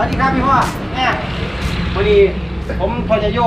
สวัสดีครับพี่พ่อแม่พอดีผมพอยโย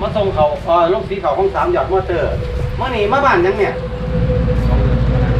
มาส่งเขาเอ่อลูกสีเขาของสามหยอดมอเตอร์เมื่อนี้มาบ้านยังเนี่ย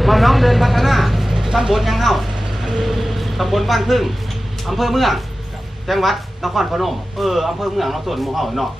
มาน้องเดินพัฒนาตำบลยังเฮาตำบลบ้านพึ่งอำเภอเมืองจังหวัดนครพนมเอออำเภอเมืองเราะส่วนหมู่เฮาเนาะ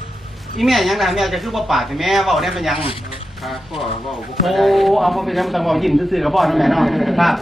อีแม่ยังไงแม่จะคือบ่ปากแต่แม่เว้าได้เป็นหยังครับพ่อเว่าบ่ค่โอ้อยได้เอามาเป็นน้ำตังบอกยิ้มซื่อๆกับพ่อนั่นแหละเนาะครับ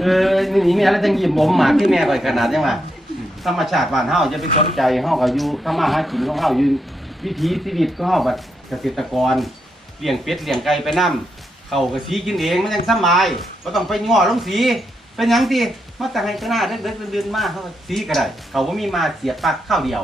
เออนี่แม่แล้วจังยิ้มผมหมากที่แม่ก่อยขนาดจังว่า ธรรมชาติบ้านเฮาจะไปสนใจเฮาก็อยู่ทำมาหากินของเฮาอยู่วิถีชีวิตของเฮาแบบเกษตรกรเลี้ยงเป็ดเลี้ยงไก่ไปนํเขาก็สีกินเองมันยังสบายบ่ต้องไปง้อลงสีเป็นหยังที่มาแต่ให้กระหน้าเด็กๆเดินๆมาเฮาก็สีก็ได้เขาบ่มีมาเสียบปลักข้าวเดียว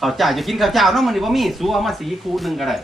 ข้าวเจ้าจะกินข้าวเจ้าเนาะมันนี่บ่มีสูเอามาสีคูหนึงก็ได้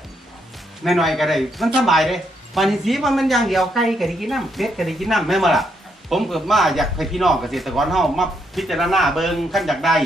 น้อยๆก็ได้มันสบายเลยปานนี้สีมันมันอย่างเดียวไก่ก็ได้กินน้ำเป็ดก็ได้กินน้ำแม่นบ่ล่ะ ผมเกิดมาอยากให้พี่น้องเกษตรกรเฮามาพิจารณาเบิ่งขั้นอยากได้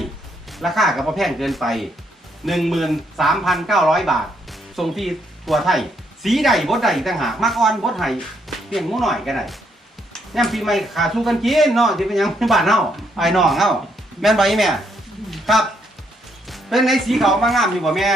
ราคาก็บ่แพงเกินไป 13,900 บาทส่งที่ตัวไทย สีใดบ่ใดต่างหากมักอ่อนบ่ให้เพียงหมูหน่อยก็ได้ยามปีใหม่ขาสู้กันกินเนาะสิเป็นหยังบ้านเฮาไอ้น้องเฮาแม่นบ่อีแม่ครับ เป็นในสีขาวมางามอยู่บ่แม่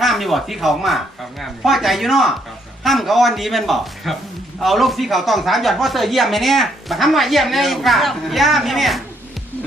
งามอยู่บ่สีขาวมาครับงามยู่พอใจอยู่เนาะครับครับห้ามกับอ่อนดีแม่นบอกครับ เอาลูกสีขาวต้องสามหยอดพ่อเตอเยี่ยมไหมเนี่ยมาทำมาเยี่ยมเลยค่ะเยี่ยมนี่เนี่ย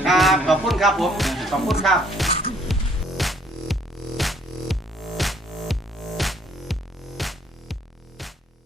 ครับขอบคุณครับผมขอบคุณครับ